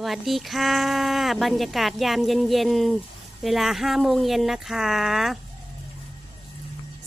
สวัสดีค่ะ บรรยากาศยามเย็นๆ เวลาห้าโมงเย็นนะคะ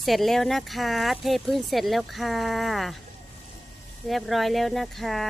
เสร็จแล้วนะคะ เทพื้นเสร็จแล้วค่ะ เรียบร้อยแล้วนะคะ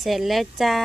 เสร็จแล้วจ้า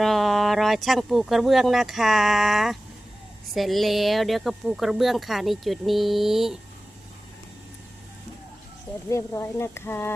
รอรอช่างปูกระเบื้องนะคะ เสร็จแล้วเดี๋ยวก็ปูกระเบื้องค่ะในจุดนี้ เสร็จเรียบร้อยนะคะ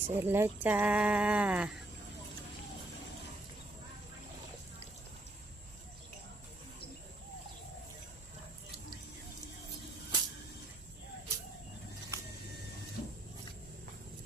เสร็จแล้วจ้า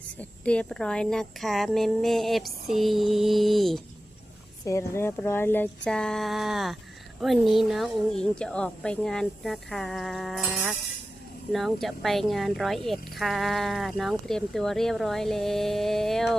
เสร็จเรียบร้อยนะคะแม่แม่เอฟซีเสร็จเรียบร้อยแล้วจ้า วันนี้น้องอุงอิงจะออกไปงานนะคะ น้องจะไปงานร้อยเอ็ดค่ะ น้องเตรียมตัวเรียบร้อยแล้ว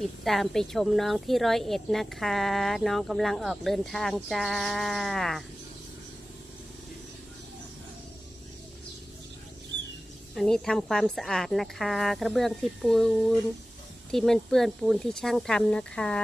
ติดตามไปชมน้องที่ร้อยเอ็ดนะคะ น้องกำลังออกเดินทางจ้า อันนี้ทำความสะอาดนะคะ กระเบื้องที่ปูนที่มันเปื้อนปูนที่ช่างทำนะคะ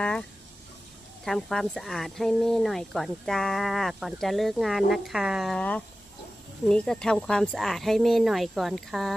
ทำความสะอาดให้แม่หน่อยก่อนจ้า ก่อนจะเลิกงานนะคะนนี้ก็ทำความสะอาดให้แม่หน่อยก่อนค่ะ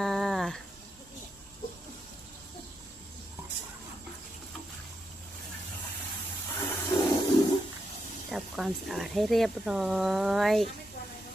ทำความสะอาดให้เรียบร้อย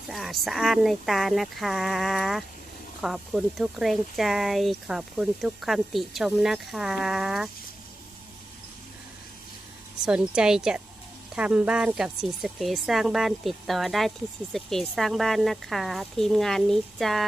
สะอาดสะอ้านในตานะคะ ขอบคุณทุกแรงใจ ขอบคุณทุกคำติชมนะคะ สนใจจะทำบ้านกับสีสเกตสร้างบ้านติดต่อได้ที่สีสเกตสร้างบ้านนะคะ ทีมงานนี้จ้า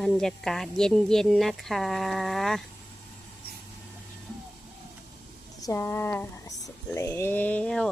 บรรยากาศเย็นๆนะคะ จ้า เสร็จแล้ว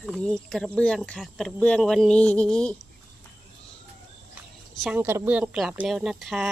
อันนี้กระเบื้องค่ะ กระเบื้องวันนี้ ช่างกระเบื้องกลับแล้วนะคะ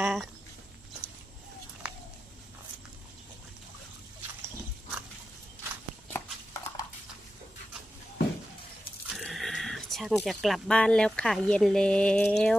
ช่างจะกลับบ้านแล้วค่ะ เย็นแล้ว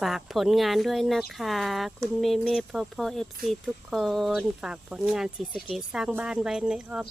ฝากผลงานด้วยนะคะ คุณเมเม่พ่อพ่อเอฟซีทุกคน ฝากผลงานสีสเกตสร้างบ้านไว้ในอ้อม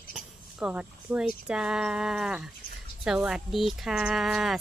กอดด้วยจ้า สวัสดีค่ะ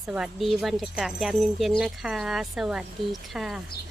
สวัสดีบรรยากาศยามเย็นๆนะคะ สวัสดีค่ะ